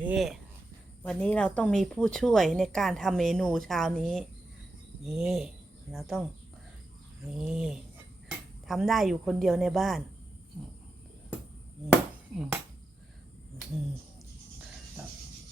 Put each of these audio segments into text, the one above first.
นี่วันนี้เราต้องมีผู้ช่วยในการทำเมนูเช้านี้ นี่ เราต้องนี่ทำได้อยู่คนเดียวในบ้านอืมอืม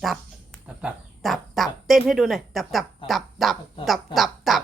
ตับตับตับตับตับเต้นให้ดูหน่อยตับตับตับตับตับตับตับ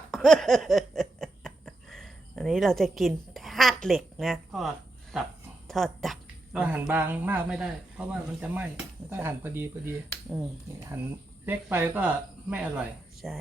อันนี้เราจะกินธาตุเหล็กนะทอดตับทอดตับ เราหั่นบางมากไม่ได้ เพราะว่ามันจะไหม้ต้องหั่นพอดีพอดีอืมนี่หั่นเล็กไปก็ไม่อร่อย ใช่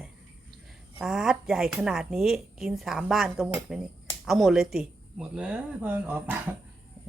ปาดใหญ่ขนาดนี้กินสามบ้านก็หมดไหมนี่ เอาหมดเลยติหมดเลยเพราะมันออกมา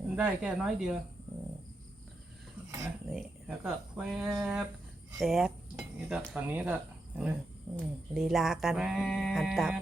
มันได้แค่น้อยเดียวนะนี่แล้วก็แวบแซ่บนี่ก็ฝั่งนี้ก็เห็นไหมอืมลีลากัน แวหั่นตับ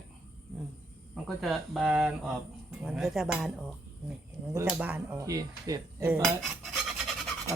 อืมมันก็จะบานออกมันเห็ไหก็จะบานออก นี่มันก็จะบานอโออก เคเสร็จเอเรียอบร้อย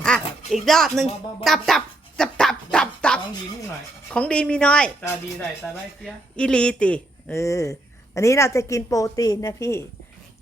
อะอีกรอบหนึ่งตับตับตับตับตับตับต้องดีนิดหน่อย ของดีมีน้อย ตาดีได้ตาได้เสียอีลีติ เออ วันนี้เราจะกินโปรตีนนะพี่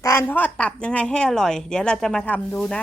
การทอดตับยังไงให้อร่อย เดี๋ยวเราจะมาทำดูนะ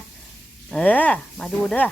เออ มาดูเด้อ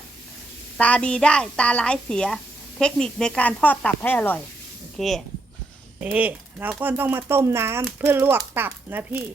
ตาดีได้ ตาร้ายเสีย เทคนิคในการทอดตับให้อร่อย โอเค เอเราก็ต้องมาต้มน้ำเพื่อลวกตับนะพี่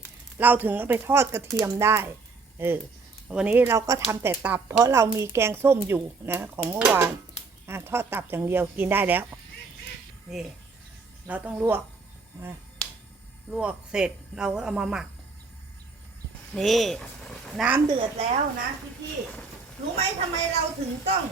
เราถึงเอาไปทอดกระเทียมได้เออวันนี้เราก็ทำแต่ตับ เพราะเรามีแกงส้มอยู่นะของเมื่อวานอทอดตับอย่างเดียวกินได้แล้วนี่เราต้องลวกนะลวกเสร็จเราก็เอามาหมัก นี่ น้ำเดือดแล้วนะพี่พี่รู้ไหมทำไมเราถึงต้อง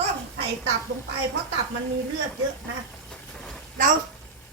ต้องใส่ตับลงไป เพราะตับมันมีเลือดเยอะนะ เรา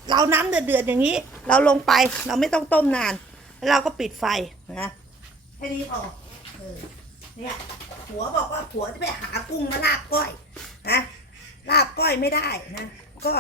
เราน้ำเดือดเดือดๆอย่างนี้ เราลงไปเราไม่ต้องต้มนาน แล้วเราก็ปิดไฟนะแค่นี้พอเออเนี่ยผัวบอกว่าผัวจะไปหากุ้งมาลาบก้อยนะลาบก้อยไม่ได้นะก็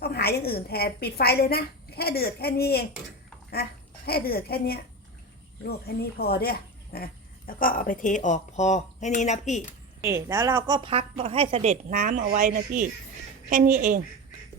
ต้องหาอย่างอื่นแทนปิดไฟเลยนะแค่เดือดแค่นี้เองนะแค่เดือดแค่เนี้ยลวกแค่นี้พอเดียนะแล้วก็เอาไปเทออกพอแค่นี้นะพี่เออแล้วเราก็พักให้เสด็จน้ำเอาไว้นะพี่ แค่นี้เอง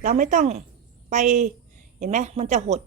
เราไม่ต้อง ไปเห็นไหมมันจะหด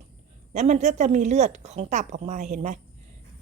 แล้วมันก็จะมีเลือดของตับออกมาเห็นไหม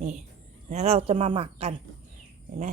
นี่แล้วเราจะมาหมักกันเห็นไหม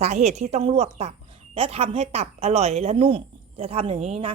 สาเหตุที่ต้องลวกตับ แล้วทำให้ตับอร่อยและนุ่ม จะทำอย่างนี้นะ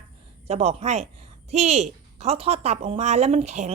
จะบอกให้ที่เขาทอดตับออกมาแล้วมันแข็ง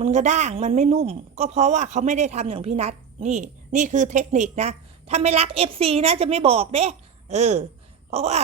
มันกระด้างมันไม่นุ่ม ก็เพราะว่าเขาไม่ได้ทำอย่างพี่นัทนี่นี่คือเทคนิคนะ ถ้าไม่รัก FC นะจะไม่บอกเด้ เออ เพราะว่า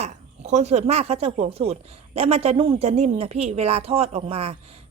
คนส่วนมากเขาจะห่วงสูตร แล้วมันจะนุ่มจะนิ่มนะพี่เวลาทอดออกมา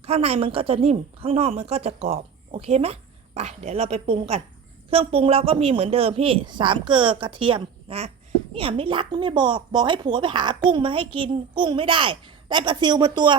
ข้างในมันก็จะนิ่ม ข้างนอกมันก็จะกรอบ โอเคไหมไปเดี๋ยวเราไปปรุงกัน เครื่องปรุงเราก็มีเหมือนเดิมพี่สามเกลือกระเทียมนะเนี่ยไม่รักไม่บอกบอกให้ผัวไปหากุ้งมาให้กินกุ้งไม่ได้ ได้ปลาซิวมาตัว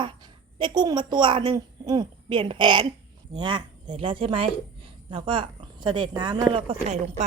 ได้กุ้งมาตัวหนึ่งอืมเปลี่ยนแผนเนี่ยเสร็จแล้วใช่ไหมเราก็เสด็จน้ำแล้วเราก็ใส่ลงไป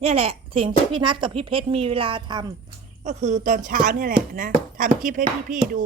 เนี่ยแหละ สิ่งที่พี่นัทกับพี่เพชรมีเวลาทำ ก็คือตอนเช้านี่แหละนะทำคลิปให้พี่ๆดู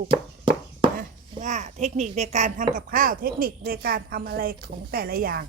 นะว่าเทคนิคในการทำกับข้าว เทคนิคในการทำอะไรของแต่ละอย่าง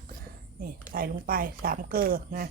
นี่ใส่ลงไปสามเกลือนะ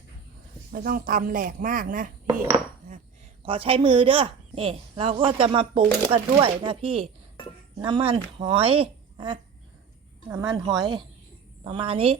ไม่ต้องตำแหลกมากนะพี่นะขอใช้มือเด้อนี่เราก็จะมาปรุงกันด้วยนะพี่น้ำมันหอยนะน้ำมันหอยประมาณนี้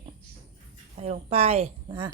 ใส่ลงไปนะ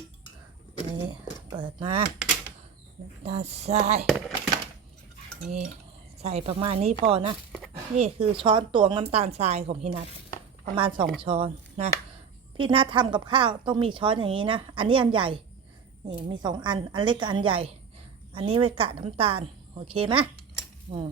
นี่เปิดมาด้านซ้าย นี่ใส่ประมาณนี้พอนะ นี่คือช้อนตวงน้ำตาลทรายของพี่นัทประมาณสองช้อนนะ พี่นัททำกับข้าวต้องมีช้อนอย่างนี้นะ อันนี้อันใหญ่ นี่มีสองอัน อันเล็กกับอันใหญ่ อันนี้ไว้กะน้ำตาล โอเคไหมอืม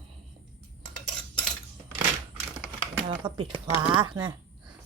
แล้วเราก็ปิดฝานะ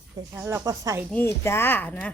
เสร็จแล้วเราก็ใส่นี่จ้านะ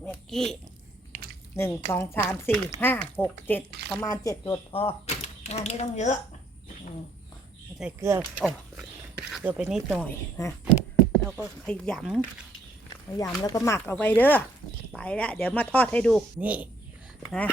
เมกกี้หนึ่งสองสามสี่ห้าหกเจ็ดประมาณเจ็ดหยดพอ นะไม่ต้องเยอะใส่เกลือโอ้เกลือไปนิดหน่อยนะแล้วก็ขยำขยำแล้วก็หมักเอาไว้เด้อไปแล้วเดี๋ยวมาทอดให้ดูนี่นะ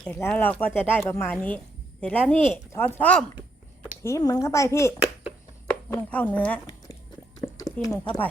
เสร็จแล้วเราก็จะได้ประมาณนี้ เสร็จแล้วนี่ช้อนส้อมทีมมันเข้าไปพี่มันเข้าเนื้อทีมมันเข้าไป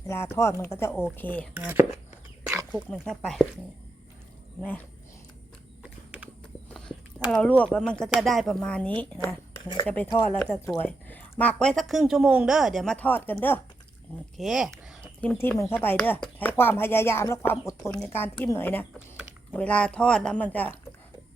เวลาทอดมันก็จะโอเคนะคลุกมันเข้าไปนี่เห็นไหม ถ้าเราลวกแล้วมันก็จะได้ประมาณนี้นะจะไปทอดแล้วจะสวย หมักไว้สักครึ่งชั่วโมงเด้อ เดี๋ยวมาทอดกันเด้อ โอเค ทิมทิมมันเข้าไปเด้อ ใช้ความพยายามและความอดทนในการทิมหน่อยนะ เวลาทอดแล้วมันจะ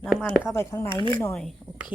น้ำมันเข้าไปข้างในนิดหน่อย โอเค